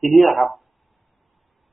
ทีนี้นะครับ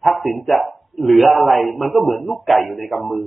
ทักษิณจะเหลืออะไร มันก็เหมือนลูกไก่อยู่ในกำมือ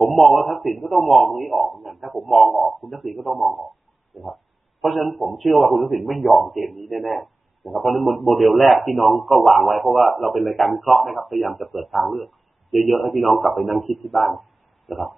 ผมมองว่าทักษิณก็ต้องมองตรงนี้ออกเหมือนกันถ้าผมมองออกคุณทักษิณก็ต้องมองออกนะครับ เพราะฉะนั้นผมเชื่อว่าคุณทักษิณไม่ยอมเกมนี้แน่ๆนะครับเพราะฉะนั้นโมเดลแรกที่น้องก็วางไว้เพราะว่าเราเป็นรายการวิเคราะห์นะครับพยายามจะเปิดทางเลือกเยอะๆให้พี่น้องกลับไปนั่งคิดที่บ้านนะครับ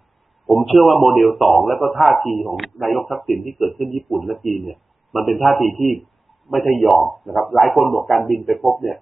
ผมเชื่อว่าโมเดลสองแล้วก็ท่าทีของนายกทักษิณที่เกิดขึ้นญี่ปุ่นและจีนเนี่ย มันเป็นท่าทีที่ ไม่ใช่ยอมนะครับ หลายคนบอกการบินไปพบเนี่ย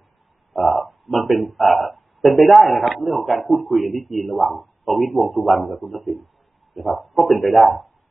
มันเป็นเป็นไปได้นะครับ เรื่องของการพูดคุยกันที่จีนระหว่างประวิตรวงสุวรรณกับคุณทักษิณนะครับ ก็เป็นไปได้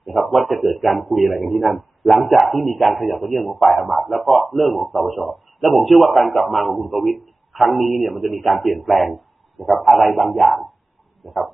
นะครับ ว่าจะเกิดการคุยอะไรกันที่นั่น หลังจากที่มีการขยับเรื่องของฝ่ายอมาตแล้วก็เรื่องของสวชและผมเชื่อว่าการกลับมาของคุณประวิตรครั้งนี้เนี่ยมันจะมีการเปลี่ยนแปลงนะครับ อะไรบางอย่างนะครับ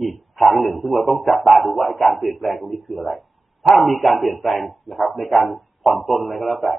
อีกครั้งหนึ่ง ซึ่งเราต้องจับตาดูว่าการเปลี่ยนแปลงตรงนี้คืออะไร ถ้ามีการเปลี่ยนแปลงนะครับ ในการผ่อนปลนอะไรก็แล้วแต่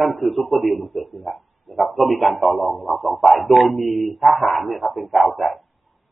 นั่นคือซุปเปอร์ดีลมันเกิดขึ้นแล้วนะครับ ก็มีการต่อรองระหว่างสองฝ่าย โดยมีทหารเนี่ยครับเป็นกาวใจ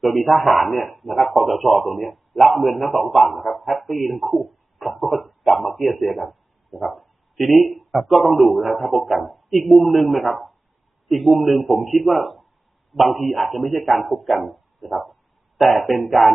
โดยมีทหารเนี่ยนะครับคอสชตัวเนี้ย รับเงินทั้งสองฝั่งนะครับแฮปปี้ทั้งคู่กลับก็กลับมาเกลี้ยเสียกันนะครับ ทีนี้ก็ต้องดูนะถ้าพบกัน อีกมุมหนึ่งนะครับ อีกมุมหนึ่งผมคิดว่าบางทีอาจจะไม่ใช่การพบกันนะครับ แต่เป็นการ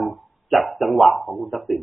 จัดจังหวะของคุณทักษิณ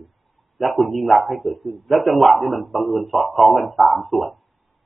และคุณยิ่งรักให้เกิดขึ้น แล้วจังหวะนี้มันบังเอิญสอดคล้องกันสามส่วน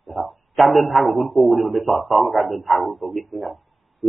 นะครับ การเดินทางของคุณปูเนี่ยมันไปสอดคล้องกับการเดินทางของตัววิทเหมือนกัน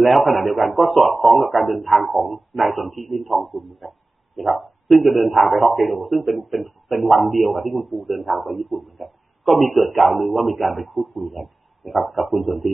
แล้วขณะเดียวกันก็สอดคล้องกับการเดินทางของนายสนธิลิ้นทองคุณนะครับนะครับ ซึ่งจะเดินทางไปฮอกไกโดซึ่งเป็นเป็นเป็นวันเดียวกับที่คุณปูเดินทางไปญี่ปุ่นเหมือนกัน ก็มีเกิดกล่าวลือว่ามีการไปพูดคุยกันนะครับ กับคุณสนธิ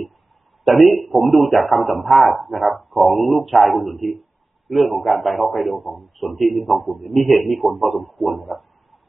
แต่นี้ผมดูจากคำสัมภาษณ์นะครับ ของลูกชายคุณสนธิเรื่องของการไปฮอกไกโดของสนธิลิ้นทองคุณมีเหตุมีผลพอสมควรนะครับ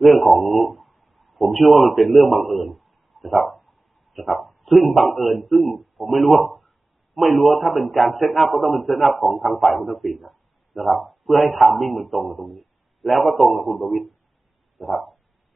เรื่องของผมเชื่อว่ามันเป็นเรื่องบังเอิญนะครับ นะครับ ซึ่งบังเอิญซึ่งผมไม่รู้ว่าไม่รู้ว่าถ้าเป็นการเซตอัพก็ต้องเป็นเซตอัพของทางฝ่ายคุณทักษิณนะครับ เพื่อให้ทามมิ่งมันตรงกับตรงนี้ แล้วก็ตรงกับคุณประวิตรนะครับ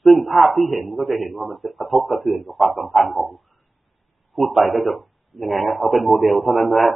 ซึ่งภาพที่เห็นก็จะเห็นว่ามันจะกระทบกระเทือนกับความสัมพันธ์ของพูดไปก็จะยังไงฮะเอาเป็นโมเดลเท่านั้นนะ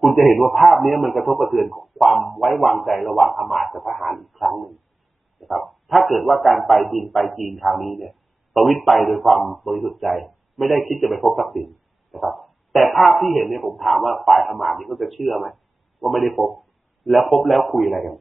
คุณจะเห็นว่าภาพนี้มันกระทบกระเทือนความไว้วางใจระหว่างอมาตย์กับทหารอีกครั้งหนึ่งนะครับ ถ้าเกิดว่าการไปบินไปจีนคราวนี้เนี่ย ประวิตรไปโดยความบริสุทธิ์ใจ ไม่ได้คิดจะไปพบทักษิณนะครับ แต่ภาพที่เห็นเนี่ยผมถามว่าฝ่ายอมาตย์นี่ก็จะเชื่อไหมว่าไม่ได้พบ แล้วพบแล้วคุยอะไรกัน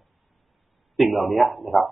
สิ่งเหล่านี้นะครับ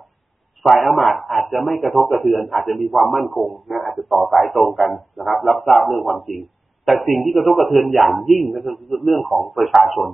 ฝ่ายอมาตย์อาจจะไม่กระทบกระเทือน อาจจะมีความมั่นคงนะอาจจะต่อสายตรงกันนะครับ รับทราบเรื่องความจริง แต่สิ่งที่กระทบกระเทือนอย่างยิ่งก็คือเรื่องของประชาชน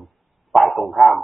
ฝ่ายตรงข้าม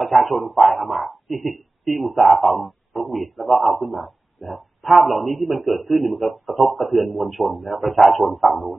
ประชาชนฝ่ายอมาตย์ที่ที่อุตส่าห์เป่านกหวีดแล้วก็เอาขึ้นมานะ ภาพเหล่านี้ที่มันเกิดขึ้นมันกระทบกระเทือนมวลชนนะประชาชนฝั่งนู้น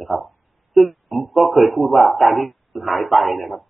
นะครับ ซึ่งผมก็เคยพูดว่าการที่หายไปนะครับ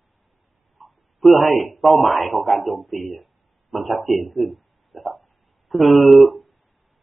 เพื่อให้เป้าหมายของการโจมตีเนี่ย มันชัดเจนขึ้นนะครับ คือ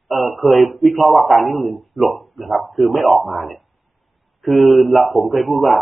เออเคยวิเคราะห์ว่าการที่มันหลบนะครับ คือไม่ออกมาเนี่ย คือละผมเคยพูดว่า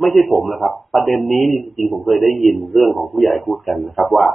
ไม่ใช่ผมนะครับ ประเด็นนี้จริงๆผมเคยได้ยินเรื่องของผู้ใหญ่พูดกันนะครับ ว่า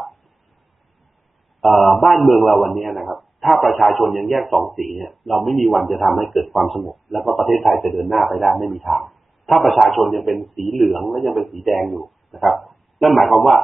บ้านเมืองเราวันนี้นะครับ ถ้าประชาชนยังแยกสองสีเนี่ยเราไม่มีวันจะทำให้เกิดความสงบแล้วก็ประเทศไทยจะเดินหน้าไปได้ไม่มีทาง ถ้าประชาชนยังเป็นสีเหลืองและยังเป็นสีแดงอยู่นะครับ นั่นหมายความว่า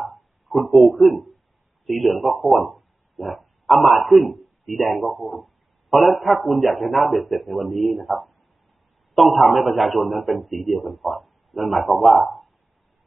คุณปูขึ้น สีเหลืองก็โค่นนะอมาตขึ้น สีแดงก็โค่นเพราะฉะนั้นถ้าคุณอยากชนะเบ็ดเสร็จในวันนี้นะครับ ต้องทำให้ประชาชนนั้นเป็นสีเดียวกันก่อนนั่นหมายความว่า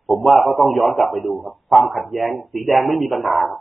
ผมว่าก็ต้องย้อนกลับไปดูครับ ความขัดแย้ง สีแดงไม่มีปัญหาครับ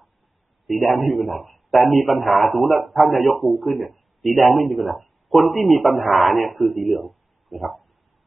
สีแดงไม่มีปัญหาแต่มีปัญหาสมมติว่าท่านนายกปูขึ้นเนี่ย สีแดงไม่มีปัญหาคนที่มีปัญหาเนี่ยคือสีเหลืองนะครับ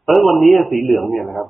เพราะวันนี้สีเหลืองเนี่ยนะครับ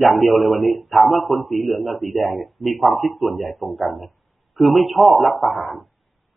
อย่างเดียวเลยวันนี้ ถามว่าคนสีเหลืองกับสีแดงเนี่ย มีความคิดส่วนใหญ่ตรงกันนะคือไม่ชอบรับประหาร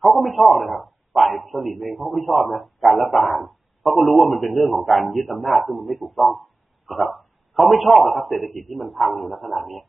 เขาก็ไม่ชอบนะครับ ฝ่ายสลิมเองเขาไม่ชอบนะการรับประหารเขาก็รู้ว่ามันเป็นเรื่องของการยึดอำนาจซึ่งมันไม่ถูกต้องนะครับเขาไม่ชอบนะครับ เศรษฐกิจที่มันพังอยู่ในขนาดนี้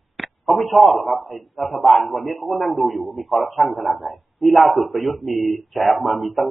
เขาไม่ชอบหรอกครับไอ้รัฐบาลวันนี้เขาก็นั่งดูอยู่ว่ามีคอร์รัปชันขนาดไหน นี่ล่าสุดประยุทธ์มีแฉออกมามีตั้ง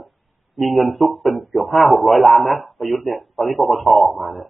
มีเงินซุกเป็นเกือบห้าหกร้อยล้านนะประยุทธ์เนี่ยตอนนี้ปปชออกมาเนี่ย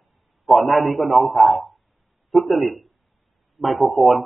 ก่อนหน้านี้ก็น้องชายทุจริตไมโครโฟน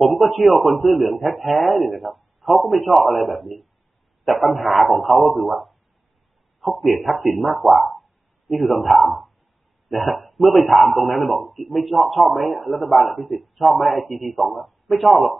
ผมก็เชื่อคนเสื้อเหลืองแท้ๆเนี่ยนะครับเขาก็ไม่ชอบอะไรแบบนี้ แต่ปัญหาของเขาก็คือว่าเขาเกลียดทักษิณมากกว่า นี่คือคำถาม นะเมื่อไปถามตรงนั้นเลยบอก ไม่ชอบชอบไหมรัฐบาลอภิสิทธิ์ชอบไหมไอจีทีสองไม่ชอบหรอก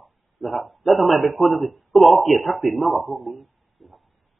นะครับ แล้วทำไมเป็นคนทักษิณก็บอกว่าเกลียดทักษิณมากกว่าพวกนี้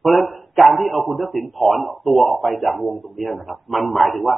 เพราะฉะนั้นการที่เอาคุณทักษิณถอนตัวออกไปจากวงตรงนี้นะครับ มันหมายถึงว่า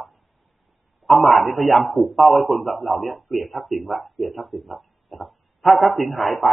อำมาตย์นี่พยายามปลูกเป้าให้คนเหล่านี้เกลียดทักษิณละเกลียดทักษิณละนะครับ ถ้าทักษิณหายไป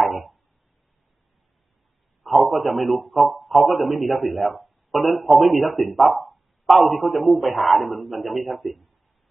เขาก็จะไม่รู้เขาเขาก็จะไม่มีทักษิณแล้ว เพราะฉะนั้นพอไม่มีทักษิณปั๊บเป้าที่เขาจะมุ่งไปหาเนี่ยมันมันจะไม่ทักษิณ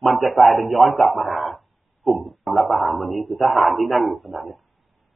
มันจะกลายเป็นย้อนกลับมาหากลุ่มทำรับประหารวันนี้คือทหารที่นั่งอยู่ขนาดนี้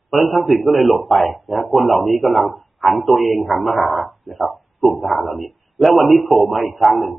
เพราะฉะนั้นทักษิณก็เลยหลบไปนะคนเหล่านี้กำลังหันตัวเองหันมาหานะครับ กลุ่มทหารเหล่านี้ แล้ววันนี้โผล่มาอีกครั้งหนึ่ง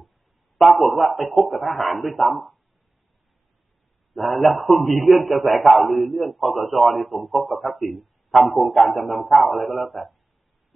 ปรากฏว่าไปคบกับทหารด้วยซ้ำนะแล้วก็มีเรื่องกระแสข่าวลือเรื่องคอสชเนี่ยสมคบกับทักษิณทำโครงการจำนำข้าวอะไรก็แล้วแต่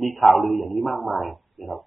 มีข่าวลืออย่างนี้มากมายนะครับ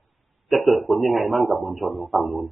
จะเกิดผลยังไงมั่งกับมวลชนของฝั่งนู้น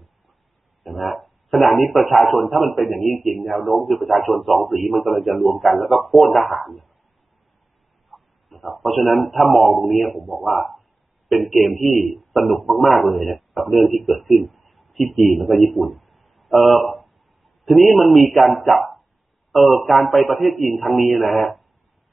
นะฮะ ขณะนี้ประชาชนถ้ามันเป็นอย่างนี้จริงแนวโน้มคือประชาชนสองสีมันกำลังจะรวมกัน แล้วก็โค่นทหารนะครับ เพราะฉะนั้นถ้ามองตรงนี้ผมบอกว่าเป็นเกมที่สนุกมากๆเลยนะกับเรื่องที่เกิดขึ้นที่จีนแล้วก็ญี่ปุ่น เอ่อทีนี้มันมีการจับ เอ่อการไปประเทศจีนครั้งนี้นะฮะ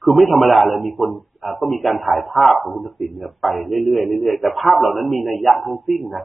คือไม่ธรรมดาเลยมีคนก็มีการถ่ายภาพของคุณทักษิณเนี่ยไปเรื่อยๆเรื่อยๆแต่ภาพเหล่านั้นมีนัยยะทั้งสิ้นนะ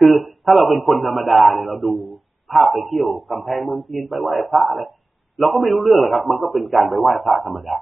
คือถ้าเราเป็นคนธรรมดาเนี่ยเราดู ภาพไปเที่ยวกำแพงเมืองจีนไปไหว้พระอะไรเราก็ไม่รู้เรื่องหรอกครับ มันก็เป็นการไปไหว้พระธรรมดา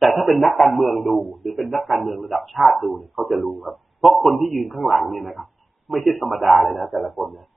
แต่ถ้าเป็นนักการเมืองดู หรือเป็นนักการเมืองระดับชาติดูเนี่ยเขาจะรู้ครับ เพราะคนที่ยืนข้างหลังเนี่ยนะครับ ไม่ใช่ธรรมดาเลยนะแต่ละคนนะ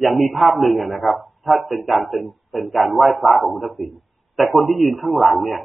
อย่างมีภาพหนึ่งนะครับ ถ้าเป็นการเป็นเป็นการไหว้พระของคุณทักษิณแต่คนที่ยืนข้างหลังเนี่ย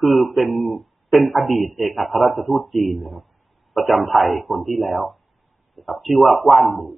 คือเป็นเป็นอดีตเอกอัครราชทูตจีนนะครับ ประจำไทยคนที่แล้วนะครับ ชื่อว่ากว้านหมู่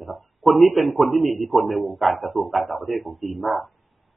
นะครับ คนนี้เป็นคนที่มีอิทธิพลในวงการกระทรวงการต่างประเทศของจีนมาก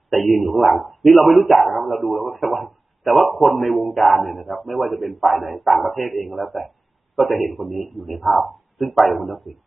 แต่ยืนอยู่ข้างหลัง นี่เราไม่รู้จักนะครับเราดูแล้วก็แค่ว่า แต่ว่าคนในวงการเนี่ยนะครับ ไม่ว่าจะเป็นฝ่ายไหนต่างประเทศเองก็แล้วแต่ ก็จะเห็นคนนี้อยู่ในภาพ ซึ่งไปกับคุณทักษิณ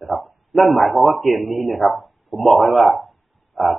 นะครับ นั่นหมายความว่าเกมนี้เนี่ยครับ ผมบอกให้ว่า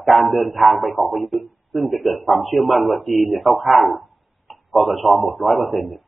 การเดินทางไปของประยุทธ์ซึ่งจะเกิดความเชื่อมั่นว่าจีนเนี่ยเข้าข้างกสชหมดร้อยเปอร์เซ็นเนี่ย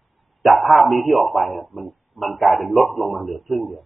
จากภาพนี้ที่ออกไปมันมันกลายเป็นลดลงมาเหลือครึ่งเดียว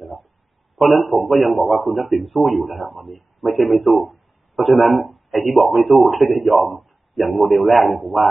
นะครับ เพราะฉะนั้นผมก็ยังบอกว่าคุณทักษิณสู้อยู่นะครับวันนี้ ไม่ใช่ไม่สู้ เพราะฉะนั้นไอ้ที่บอกไม่สู้ก็จะยอมอย่างโมเดลแรกเนี่ยผมว่า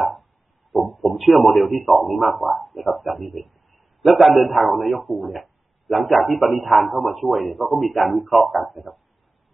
ผมผมเชื่อโมเดลที่สองนี้มากกว่านะครับจากนี้เป็นแล้วการเดินทางของนายกฟูเนี่ย หลังจากที่ปณิธานเข้ามาช่วยเนี่ยก็มีการวิเคราะห์กันนะครับ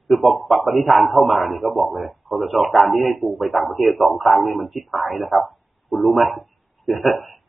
คือพอปณิธานเข้ามาเนี่ยก็บอกเลยคอสชการที่ให้ฟูไปต่างประเทศสองครั้งเนี่ยมันชิบหายนะครับ คุณรู้ไหม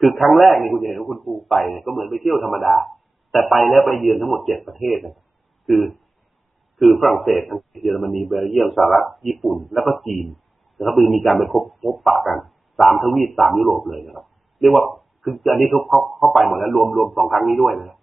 คือครั้งแรกเนี่ยคุณเห็นว่าคุณฟูไปเนี่ยก็เหมือนไปเที่ยวธรรมดา แต่ไปแล้วไปเยือนทั้งหมดเจ็ดประเทศนะ คือ คือฝรั่งเศสอังกฤษเยอรมนีเบลเยียมสหรัฐญี่ปุ่น แล้วก็จีนนะครับคือมีการไปพบพบปะกันสามทวีปสามยุโรปเลยนะครับ เรียกว่าคืออันนี้เขาเขาเข้าไปหมดแล้วรวมรวมสองครั้งนี้ด้วยนะ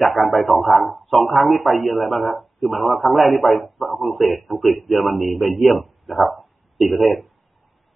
จากการไปสองครั้งสองครั้งนี้ไปเยือนอะไรบ้างฮะคือหมายความว่าครั้งแรกนี่ไปฝรั่งเศสอังกฤษเยอรมนีเบลเยียมนะครับสี่ประเทศ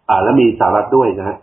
อ่า แล้วมีสหรัฐด้วยนะฮะ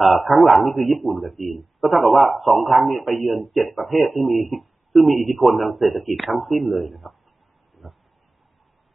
อ่าครั้งหลังนี่คือญี่ปุ่นกับจีน ก็เท่ากับว่าสองครั้งเนี่ยไปเยือนเจ็ดประเทศที่มี ซึ่งมีอิทธิพลทางเศรษฐกิจทั้งสิ้นเลยนะครับ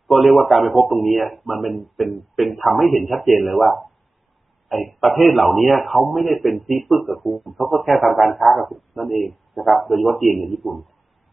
ก็เรียกว่าการไปพบตรงนี้ มันเป็นเป็นเป็นทำให้เห็นชัดเจนเลยว่า ไอ้ประเทศเหล่านี้เขาไม่ได้เป็นซีปึกกับคุณเขาก็แค่ทำการค้ากับคุณนั่นเองนะครับ โดยเฉพาะจีนกับญี่ปุ่น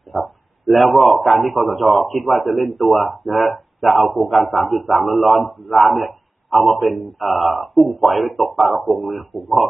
นะครับ แล้วก็การที่คอสชคิดว่าจะเล่นตัวนะฮะจะเอาโครงการ 3.3ร้อนๆร้านเนี่ย เอามาเป็นเอ่อกุ้งฝอยไปตกปลากระพงเลยผมก็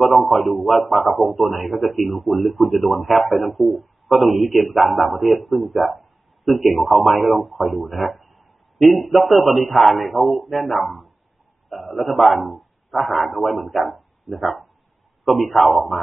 ก็ต้องคอยดูว่าปลากระพงตัวไหนเขาจะกินของคุณหรือคุณจะโดนแทบไปทั้งคู่ ก็ต้องอยู่ที่เกมการต่างประเทศ ซึ่งจะซึ่งเก่งของเขาไหมก็ต้องคอยดูนะฮะนี่ดรปณิธานเนี่ยเขาแนะนำรัฐบาลทหารเอาไว้เหมือนกันนะครับ ก็มีข่าวออกมา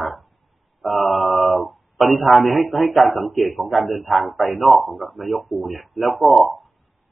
ปณิธานเนี่ยให้ให้การสังเกตของการเดินทางไปนอกของนายกปูเนี่ย แล้วก็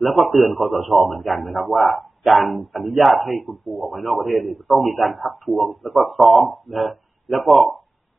แล้วก็เตือนคอสชเหมือนกันนะครับ ว่า การอนุญาตให้คุณปูออกไปนอกประเทศเนี่ยจะต้องมีการทักทวง แล้วก็ซ้อมนะฮะแล้วก็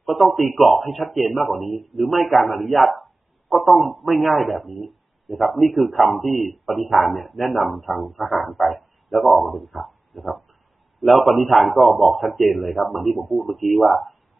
ก็ต้องตีกรอบให้ชัดเจนมากกว่านี้ หรือไม่การอนุญาตก็ต้องไม่ง่ายแบบนี้นะครับ นี่คือคำที่ปณิธานเนี่ยแนะนำทางทหารไป แล้วก็ออกมาเป็นข่าวนะครับ แล้วปณิธานก็บอกชัดเจนเลยครับ เหมือนที่ผมพูดเมื่อกี้ว่า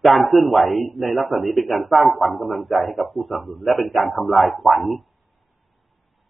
การเคลื่อนไหวในลักษณะนี้เป็นการสร้างขวัญกำลังใจให้กับผู้สนับสนุน และเป็นการทำลายขวัญ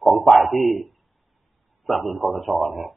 ของฝ่ายที่สนับสนุนคอสชนะฮะ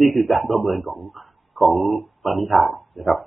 นี่คือการประเมินของของปณิธานนะครับ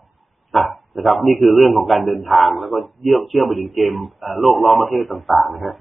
อะนะครับ นี่คือเรื่องของการเดินทางแล้วก็เยี่ยมเชื่อมไปถึงเกมโลกล้อมประเทศต่าง ๆ นะฮะ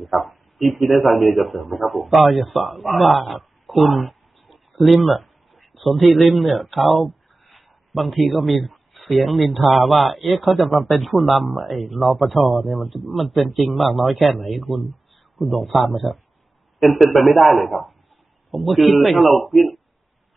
นะครับที่พี่ได้ซานเมจะเสริมไหมครับผมก็จะฝากว่าคุณลิมอะสนธิลิมเนี่ยเขาบางทีก็มีเสียงนินทาว่า เอ๊ะเขาจะมาเป็นผู้นำไอ้นปชเนี่ยมันมันเป็นจริงมากน้อยแค่ไหนคุณ คุณคุณดงทราบไหมครับ เป็นเป็นไปไม่ได้เลยครับ ผมก็คืคิดอไปถ้าเราพิน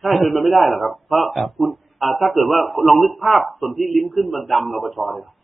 ใช่เป็นไปไม่ได้หรอกครับ เพราะครับคุณอ่าถ้าเกิดว่าลองนึกภาพส่วนที่ลิ้มขึ้นบันดำนปชเลยครับ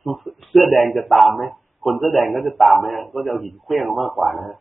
เสื้อแดงจะตามไหมคนเสื้อแดงก็จะตามไหมก็จะเอาหินเคลื่องมากกว่านะฮะ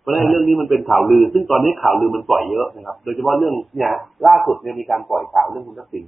เพราะฉะนั้นเรื่องนี้มันเป็นข่าวลือ ซึ่งตอนนี้ข่าวลือมันปล่อยเยอะนะครับ โดยเฉพาะเรื่องเนี่ยล่าสุดเนี่ยมีการปล่อยข่าวเรื่องคุณทักษิณ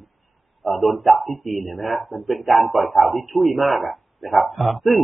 เอ่อโดนจับที่จีนเนี่ยนะฮะมันเป็นการปล่อยข่าวที่ช่วยมากอะนะครับครับ ซึ่ง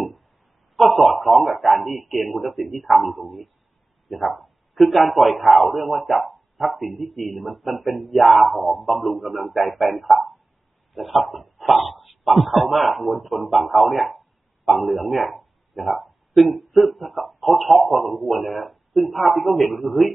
ก็สอดคล้องกับการที่เกมคุณทักษิณที่ทำอยู่ตรงนี้นะครับ คือการปล่อยข่าวเรื่องว่าจับ ทักษิณที่จีนเนี่ยมันมันเป็นยาหอมบำรุงกำลังใจแฟนคลับนะครับฝั่งฝั่งเขามากมวลชนฝั่งเขาเนี่ยฝั่งเหลืองเนี่ยนะครับ ซึ่งซึ่งเขาช็อกพอสมควรนะฮะซึ่งภาพที่เขาเห็นก็คือเฮ้ย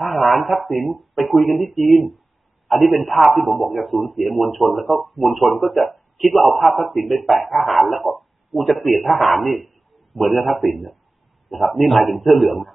ทหารทักษิณไปคุยกันที่จีน อันนี้เป็นภาพที่ผมบอกจะสูญเสียมวลชน แล้วก็มวลชนก็จะคิดว่าเอาภาพทักษิณไปแปะทหารแล้วก็กูจะเกลียดทหารนี่ เหมือนกับทักษิณนะนะครับ นี่หมายถึงเสื้อเหลืองนะ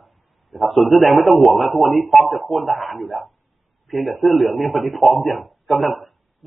ครับ ส่วนเสื้อแดงไม่ต้องห่วงนะทุกวันนี้พร้อมจะโค่นทหารอยู่แล้ว เพียงแต่เสื้อเหลืองนี่วันนี้พร้อมอย่างกำลัง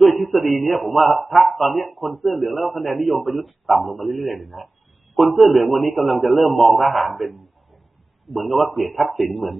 ด้วยทฤษฎีนี้ผมว่าถ้าตอนนี้คนเสื้อเหลืองแล้วคะแนนนิยมประยุทธ์ต่ำลงมาเรื่อยๆเนี่ยนะคนเสื้อเหลืองวันนี้กำลังจะเริ่มมองทหารเป็น เหมือนกับว่าเกลียดทักษิณเหมือน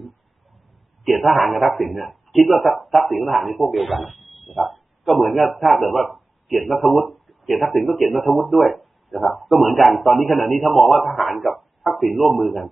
เกลียดทหารกับทักษิณเนี่ยคิดว่าทักษิณทหารนี่พวกเดียวกันนะครับ ก็เหมือนกับถ้าเกิดว่าเกลียดนัทวุฒิเกลียดทักษิณก็เกลียดนัทวุฒิด้วยนะครับ ก็เหมือนกันตอนนี้ขณะนี้ถ้ามองว่าทหารกับทักษิณร่วมมือกัน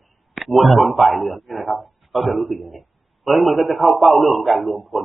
มวลชนฝ่ายเหลืองเนี่ยนะครับเขาจะรู้สึกยังไงเพราะฉะนั้นมันก็จะเข้าเป้าเรื่องของการรวมพล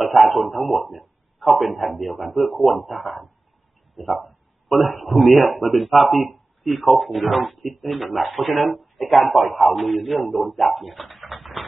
ประชาชนทั้งหมดเนี่ย เข้าเป็นแผ่นเดียวกันเพื่อโค่นทหารนะครับ เพราะฉะนั้นตรงนี้มันเป็นภาพที่ที่เขาคงจะต้องคิดให้หนักๆเพราะฉะนั้นไอการปล่อยข่าวลือเรื่องโดนจับเนี่ย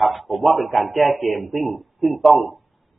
ครับ ผมว่าเป็นการแก้เกมซึ่งซึ่งต้อง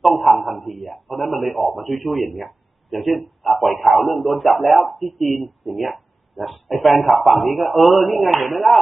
ต้องทำทันทีอะเพราะฉะนั้นมันเลยออกมาช่วยๆอย่างเงี้ย อย่างเช่นปล่อยข่าวเรื่องโดนจับแล้วที่จีนอย่างเงี้ยนะไอแฟนขับฝั่งนี้ก็เออนี่ไงเห็นไหมเล่า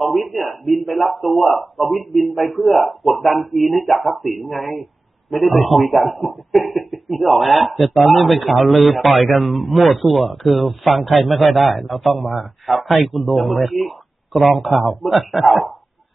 ประวิตยเนี่ย บินไปรับตัวประวิตยบินไปเพื่อกดดันจีนให้จับทักษิณไง ไม่ได้ไปคุยกันนี่ออกไหมฮะแต่ตอนนี้เป็นข่าวลือปล่อยกันมั่วซั่ว คือฟังใครไม่ค่อยได้ เราต้องมาครับให้คุณโดแล้วงเมื่เลอยกี้กรองข่าวเมื่อกี้ข่าว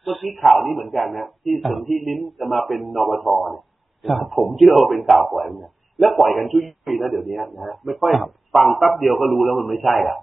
เมื่อกี้ข่าวนี้เหมือนกันนะที่สนที่ลิ้มจะมาเป็นนปชเนี่ยครับผมเชื่อว่าเป็นข่าวปล่อยเหมือนกันแล้วปล่อยกันช่วยๆนะเดี๋ยวนี้นะฮะไม่ค่อยครับฟังแป๊บเดียวก็รู้แล้วมันไม่ใช่อะ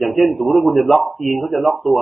อย่างเช่นสมมติว่าคุณจะล็อกจีนเขาจะล็อกตัว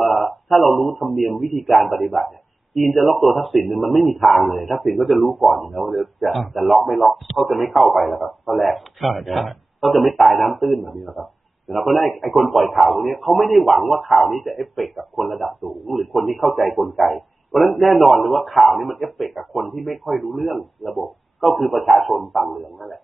ถ้าเรารู้ธรรมเนียมวิธีการปฏิบัติเนี่ยจีนจะล็อกตัวทักษิณเนี่ยมันไม่มีทางเลยทักษิณก็จะรู้ก่อนอยู่แล้วว่าจะจะล็อกไม่ล็อกเขาจะไม่เข้าไปแล้วครับข้อแรกใช่ใช่เขาจะไม่ตายน้ำตื้นแบบนี้หรอกครับนะครับเพราะฉะนั้นไอ้ไอ้คนปล่อยข่าวพวกนี้เขาไม่ได้หวังว่าข่าวนี้จะเอฟเฟกต์กับคนระดับสูง หรือคนที่เข้าใจกลไก เพราะฉะนั้นแน่นอนเลยว่าข่าวนี้มันเอฟเฟกต์กับคนที่ไม่ค่อยรู้เรื่องระบบ ก็คือประชาชนฝั่งเหลืองนั่นแหละ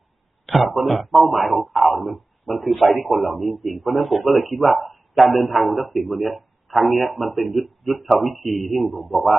ครับเพราะฉะนั้นเป้าหมายของข่าวเนี่ยมัน มันคือไปที่คนเหล่านี้จริงๆ เพราะนั้นผมก็เลยคิดว่าการเดินทางของทักษิณวันนี้ครั้งนี้มันเป็นยุทธยุทธวิธีที่ผมบอกว่า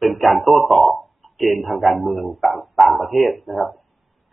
เป็นการโต้ตอบเกมทางการเมืองต่างต่างประเทศนะครับ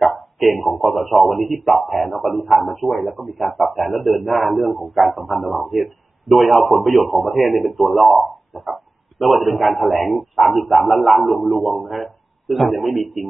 กับเกมของคอสชวันนี้ที่ปรับแผนเอาปฏิทานมาช่วย แล้วก็มีการปรับแผนแล้วเดินหน้าเรื่องของการสัมพันธ์ระหว่างประเทศ โดยเอาผลประโยชน์ของประเทศเนี่ยเป็นตัวล่อนะครับไม่ว่าจะเป็นการแถลง 3.3 ล้านล้านลวงๆนะฮะซึ่งมันยังไม่มีจริง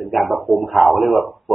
เป็นการประโคมข่าวเรียกว่าโปร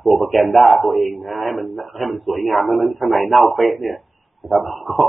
โปรปแกนด้าตัวเองนะให้มันให้มันสวยงามทั้งนั้นข้างในเน่าเป๊ะเนี่ยนะครับก็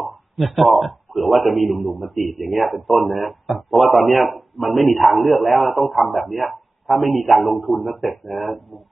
ก็เผื่อว่าจะมีหนุ่มๆมาจีบอย่างเงี้ยเป็นต้นนะครับเพราะว่าตอนเนี้ยมันไม่มีทางเลือกแล้วต้องทำแบบเนี้ย ถ้าไม่มีการลงทุนก็เสร็จนะ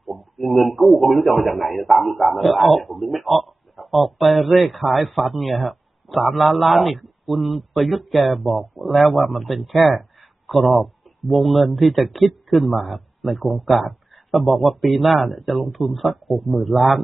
ผมเงินกู้ก็ไม่รู้จะเอามาจากไหนสามจุดสามล้านล้านเนี่ยผมนึกไม่ออกนะครับออกไปเร่ขายฝันไงครับสามล้านล้านนี่คุณประยุทธ์แกบอกแล้วว่ามันเป็นแค่กรอบวงเงินที่จะคิดขึ้นมา ในโครงการก็บอกว่าปีหน้าเนี่ยจะลงทุนสักหกหมื่นล้าน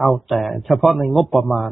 เอาแต่เฉพาะในงบประมาณ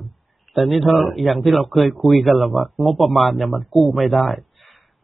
แต่นี่ถ้าอย่างที่เราเคยคุยกันแล้วว่า งบประมาณเนี่ยมันกู้ไม่ได้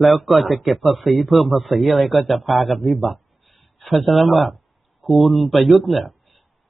แล้วก็จะเก็บภาษีเพิ่มภาษีอะไรก็จะพากันวิบัติ เพราะฉะนั้นว่าคุณประยุทธ์เนี่ย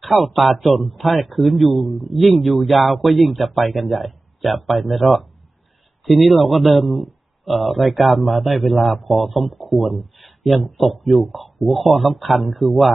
เข้าตาจนถ้าคืนอยู่ยิ่งอยู่ยาวก็ยิ่งจะไปกันใหญ่ จะไปไม่รอด ทีนี้เราก็เดินเอ่อรายการมาได้เวลาพอสมควร ยังตกอยู่หัวข้อสำคัญคือว่า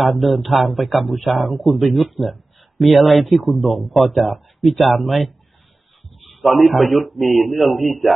การเดินทางไปกัมพูชาของคุณประยุทธ์เนี่ย มีอะไรที่คุณโด่งพอจะวิจารณ์ไหมตอนนี้ครับประยุทธ์มีเรื่องที่จะ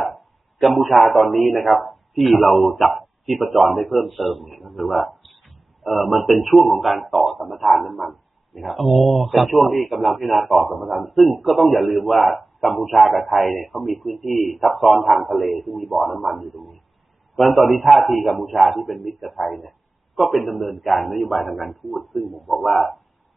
กัมพูชาตอนนี้นะครับ ที่เราจับที่ประจรได้เพิ่มเติมเนี่ยก็คือว่า เออมันเป็นช่วงของการต่อสัมปทานน้ำมันนะครับอ๋อคเป็รันบช่วงที่กำลังพิจารณาต่อสัมปทาน ซึ่งก็ต้องอย่าลืมว่ากัมพูชากับไทยเนี่ยเขามีพื้นที่ซับซ้อนทางทะเล ซึ่งมีบ่อน้ำมันอยู่ตรงนี้เพ ราะฉะนั้นตอนนี้ท่าทีกัมพูชาที่เป็นมิตรกับไทยเนี่ย ก็เป็นดำเนินการนโยบายทางการทูตซึ่งผมบอกว่า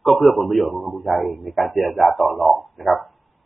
ก็เพื่อผลประโยชน์ของกัมพูชาเองในการเจรจาต่อรองนะครับ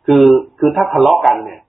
คือคือถ้าทะเลาะกันเนี่ย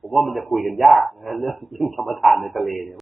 ผมว่ามันจะคุยกันยากนะฮะเรื่องเรื่องธรรมทานในทะเลเนี่ย